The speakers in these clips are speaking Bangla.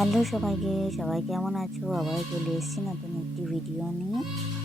হ্যালো সবাইকে, সবাই কেমন আছো? আবার চলে এসেছি নতুন একটি ভিডিও নিয়ে।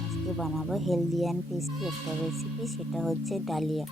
আজকে বানাবো হেলদি অ্যান্ড টেস্টি একটা রেসিপি সেটা হচ্ছে ডালিয়া।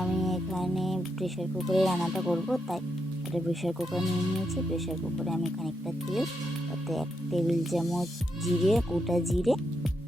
আমি এখানে প্রেশার কুকারে রান্নাটা করব, তাই একটা প্রেশার কুকার নিয়ে নিয়েছি। প্রেশার কুকারে আমি খানিকটা তেল, তাতে এক টেবিল চামচ জিরে, গোটা জিরে,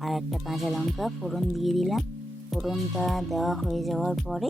আর একটা কাঁচা লঙ্কা ফোড়ন দিয়ে দিলাম। ফোড়নটা দেওয়া হয়ে যাওয়ার পরে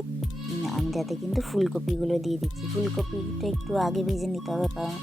আমি তাতে কিন্তু ফুলকপিগুলো দিয়ে দিচ্ছি। ফুলকপিটা একটু আগে ভেজে নিতে হবে, কারণ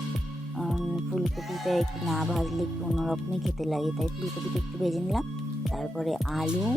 ফুলকপিটা একটু না ভাজলে একটু অন্যরকমই খেতে লাগে? তাই ফুলকপিটা একটু ভেজে নিলাম। তারপরে আলু,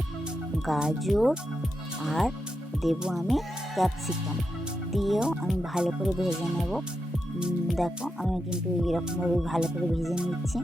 গাজর আর দেবো আমি ক্যাপসিকাম। দিয়েও আমি ভালো করে ভেজে নেব। দেখো আমি কিন্তু এরকমভাবে ভালো করে ভেজে নিচ্ছি।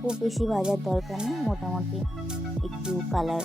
খুব বেশি ভাজার দরকার নেই। মোটামুটি একটু কালার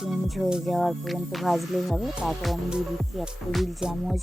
চেঞ্জ হয়ে যাওয়ার পর্যন্ত ভাজলেই হবে। তারপর আমি দিয়ে দিচ্ছি এক টেবিল চামচ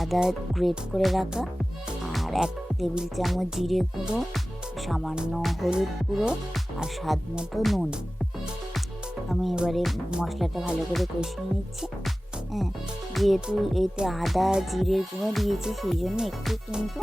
আদা গ্রেট করে রাখা এক টেবিল চামচ জিরে গুঁড়ো, সামান্য হলুদ গুঁড়ো আর স্বাদ মতো নুন। আমি এবারে মশলাটা ভালো করে কষিয়ে নিচ্ছি। হ্যাঁ যেহেতু এতে আদা জিরের গুঁড়ো দিয়েছি, সেই জন্য একটু কিন্তু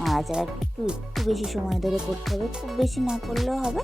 নাড়াচাড়া একটু একটু বেশি সময় ধরে করতে হবে, খুব বেশি না করলেও হবে।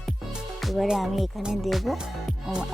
এবারে আমি এখানে দেব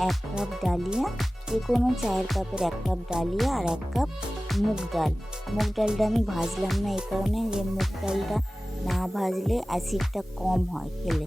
এক কাপ ডালিয়া যে কোনো চায়ের কাপের এক কাপ ডালিয়া আর এক কাপ মুগ ডাল। মুগ ডালটা আমি ভাজলাম না এই কারণে যে মুগ ডালটা না ভাজলে অ্যাসিডটা কম হয় খেলে।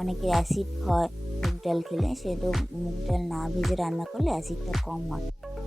অনেকে অ্যাসিড হয় মুগ ডাল খেলে সেহেতু মুগ ডাল না ভেজে রান্না করলে অ্যাসিডটা কম হয়।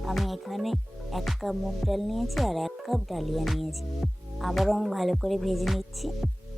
আমি এখানে এক কাপ মুগ ডাল নিয়েছি আর এক কাপ ডালিয়া নিয়েছি। আবারও আমি ভালো করে ভেজে নিচ্ছি।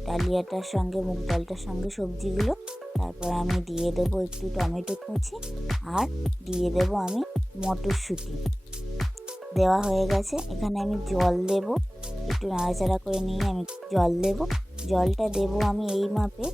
ডালিয়াটার সঙ্গে, মুগ ডালটার সঙ্গে সবজিগুলো। তারপর আমি দিয়ে দেবো একটু টমেটো কুচি আর দিয়ে দেবো আমি মটরশুঁটি। দেওয়া হয়ে গেছে। এখানে আমি জল দেব। একটু নাড়াচাড়া করে নিয়ে আমি জল দেব। জলটা দেব আমি এই মাপে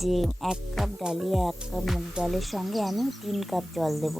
যে এক কাপ ডালিয়া এক কাপ মুগ ডালের সঙ্গে আমি তিন কাপ জল দেব।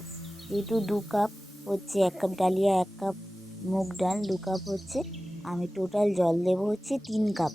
যেহেতু দু কাপ হচ্ছে এক কাপ ডালিয়া, এক কাপ মুগ ডাল, দু কাপ হচ্ছে আমি টোটাল জল দেব হচ্ছে তিন কাপ।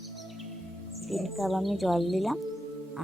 তিন কাপ আমি জল দিলাম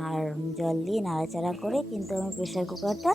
আর জল দিয়ে নাড়াচাড়া করে কিন্তু আমি প্রেশার কুকারটা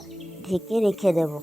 ঢেকে রেখে দেবো।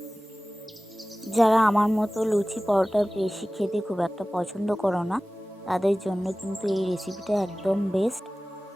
যারা আমার মতো লুচি পরোটা বেশি খেতে খুব একটা পছন্দ করো না, তাদের জন্য কিন্তু এই রেসিপিটা একদম বেস্ট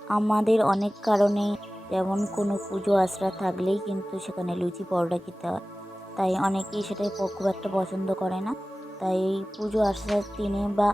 আমাদের অনেক কারণে যেমন কোনো পুজো আশ্রা থাকলেই কিন্তু সেখানে লুচি পরোটা খেতে হয়। তাই অনেকেই সেটাই খুব একটা পছন্দ করে না। তাই এই পুজো আশ্রার দিনে বা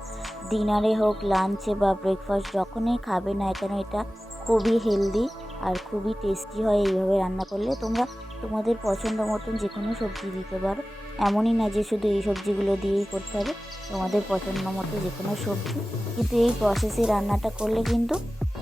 ডিনারে হোক লাঞ্চে বা ব্রেকফাস্ট যখনই খাবে না কেন, এটা খুবই হেলদি আর খুবই টেস্টি হয় এইভাবে রান্না করলে। তোমরা তোমাদের পছন্দ মতন যে কোনো সবজি দিতে পারো। এমনই না যে শুধু এই সবজিগুলো দিয়েই করতে হবে তোমাদের পছন্দ মতো যে কোনো সবজি। কিন্তু এই প্রসেসে রান্নাটা করলে কিন্তু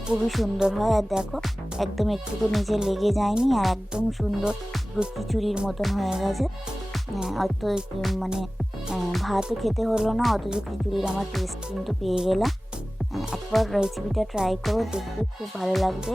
খুবই সুন্দর হয়। আর দেখো একদম একটুকু নিচে লেগে যায়নি আর একদম সুন্দর খিচুড়ির মতন হয়ে গেছে। হ্যাঁ, অত উম, মানে আহ, ভাতও খেতে হলো না অথচ খিচুড়ির আমার টেস্ট কিন্তু পেয়ে গেলাম। একবার রেসিপিটা ট্রাই করো দেখবে খুব ভালো লাগবে।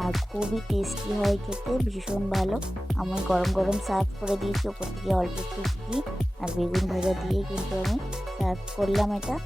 আর খুবই টেস্টি হয় খেতে, ভীষণ ভালো। আমি গরম গরম সার্ভ করে দিয়েছি, ওপর থেকে অল্প একটু ঘি আর বেগুন ভাজা দিয়ে কিন্তু আমি সার্ভ করলাম এটা।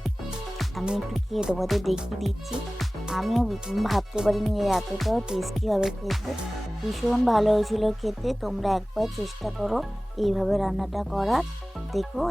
আমি একটু খেয়ে তোমাদের দেখিয়ে দিচ্ছি। আমিও ভাবতে পারিনি যে এতটাও টেস্টি হবে খেতে। ভীষণ ভালো হয়েছিল খেতে, তোমরা একবার চেষ্টা করো এইভাবে রান্নাটা করার। দেখো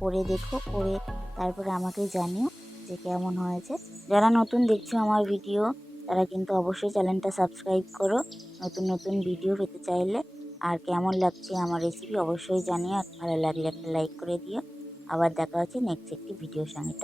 করে দেখো, করে তারপরে আমাকে জানিও যে কেমন হয়েছে। যারা নতুন দেখছ আমার ভিডিও তারা কিন্তু অবশ্যই চ্যানেলটা সাবস্ক্রাইব করো। নতুন নতুন ভিডিও পেতে চাইলে আর কেমন লাগছে আমার রেসিপি অবশ্যই জানিও আর ভালো লাগলে একটা লাইক করে দিও। আবার দেখা হচ্ছে নেক্সট একটি ভিডিওর সঙ্গে।